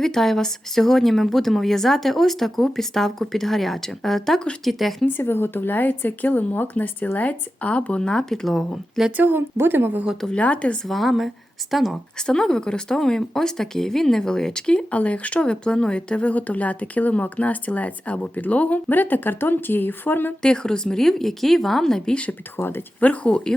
Вітаю вас! Сьогодні ми будемо в'язати ось таку підставку під гаряче. Е, Також в тій техніці виготовляється килимок на стілець або на підлогу. Для цього будемо виготовляти з вами станок. Станок використовуємо ось такий. Він невеличкий, але якщо ви плануєте виготовляти килимок на стілець або підлогу, берете картон тієї форми тих розмірів, який вам найбільше підходить. Вверху і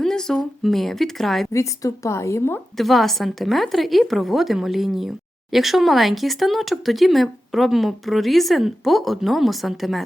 внизу ми від краю відступаємо 2 см і проводимо лінію. Якщо маленький станочок, тоді ми робимо прорізи по 1 см.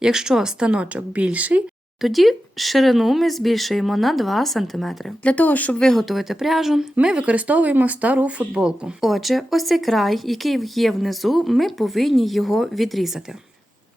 Якщо станочок більший, тоді ширину ми збільшуємо на 2 см. Для того, щоб виготовити пряжу, ми використовуємо стару футболку. Отже, ось цей край, який є внизу, ми повинні його відрізати.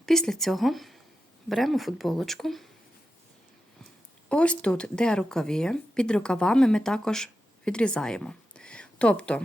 Після цього беремо футболочку. Ось тут, де рукаві, під рукавами ми також відрізаємо. Тобто,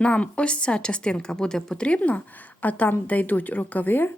нам ось ця частинка буде потрібна, а там, де йдуть рукави,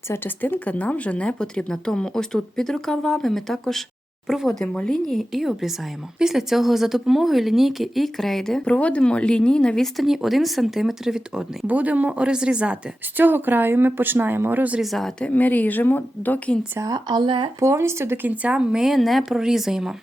ця частинка нам вже не потрібна. Тому ось тут під рукавами ми також проводимо лінії і обрізаємо. Після цього за допомогою лінійки і крейди проводимо лінії на відстані 1 см від одної. Будемо розрізати. З цього краю ми починаємо розрізати, ми ріжемо до кінця, але повністю до кінця ми не прорізуємо.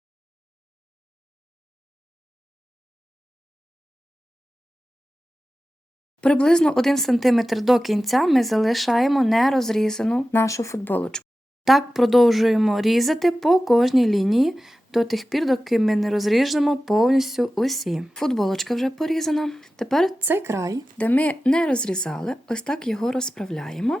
Приблизно 1 см до кінця ми залишаємо нерозрізану нашу футболочку. Так продовжуємо різати по кожній лінії до тих пір, доки ми не розріжемо повністю усі. Футболочка вже порізана. Тепер цей край, де ми не розрізали, ось так його розправляємо.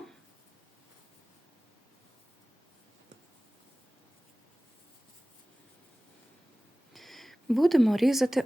Будемо різати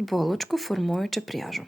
футболочку, формуючи пряжу.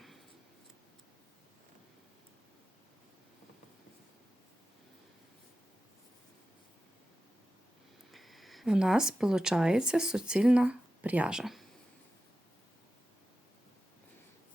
У нас виходить суцільна пряжа.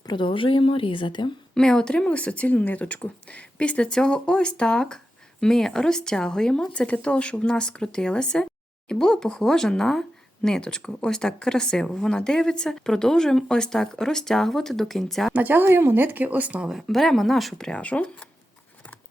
Продовжуємо різати. Ми отримали суцільну ниточку. Після цього ось так ми розтягуємо це для того, щоб в нас скрутилося і було похоже на ниточку. Ось так красиво вона дивиться. Продовжуємо ось так розтягувати до кінця. Натягуємо нитки основи. Беремо нашу пряжу,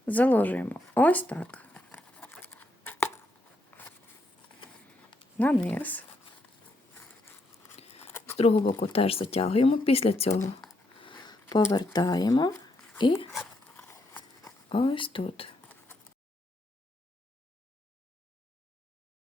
заложуємо ось так. На низ. З другого боку теж затягуємо. Після цього повертаємо і ось тут.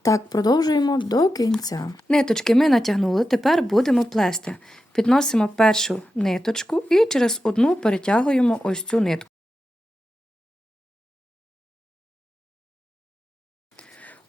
Так, продовжуємо до кінця. Ниточки ми натягнули, тепер будемо плести. Підносимо першу ниточку і через одну перетягуємо ось цю нитку.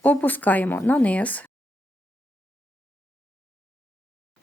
Опускаємо на низ.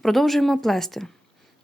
Продовжуємо плести.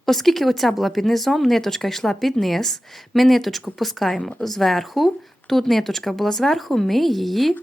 Оскільки оця була під низом, ниточка йшла під низ, ми ниточку пускаємо зверху. Тут ниточка була зверху, ми її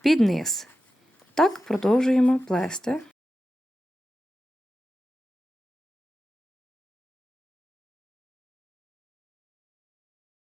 під низ. Так продовжуємо плести.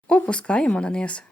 Опускаємо на низ,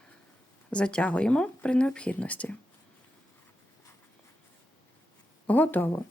затягуємо при необхідності. Готово.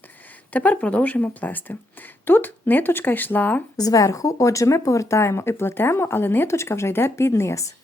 Тепер продовжуємо плести. Тут ниточка йшла зверху, отже, ми повертаємо і плетемо, але ниточка вже йде під низ.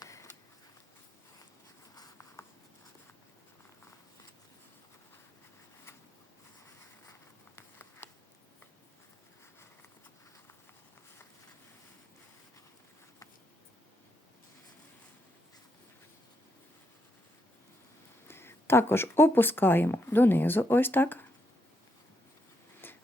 Також опускаємо донизу, ось так.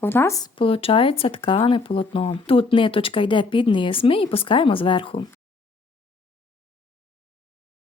В нас виходить ткане полотно. Тут ниточка йде під низ, ми її пускаємо зверху.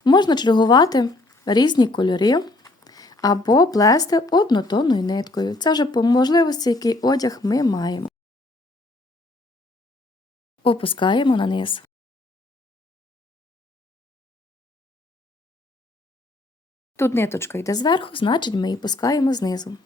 Можна чергувати різні кольори або плести однотонною ниткою. Це вже по можливості, який одяг ми маємо. опускаємо на низ. Тут ниточка йде зверху, значить ми її пускаємо знизу.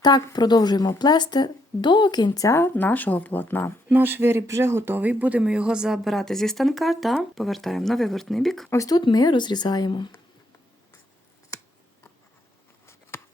Так продовжуємо плести до кінця нашого полотна. Наш виріб вже готовий, будемо його забирати зі станка та повертаємо на вивертний бік. Ось тут ми розрізаємо.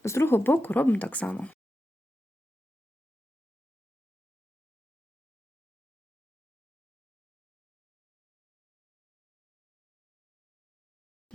З другого боку робимо так само.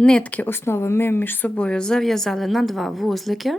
Нитки основи ми між собою зав'язали на два вузлики.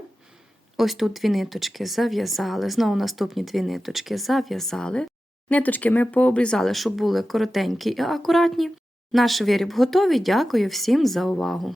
Ось тут дві ниточки зав'язали, знову наступні дві ниточки зав'язали. Ниточки ми пообрізали, щоб були коротенькі і акуратні. Наш виріб готовий. Дякую всім за увагу!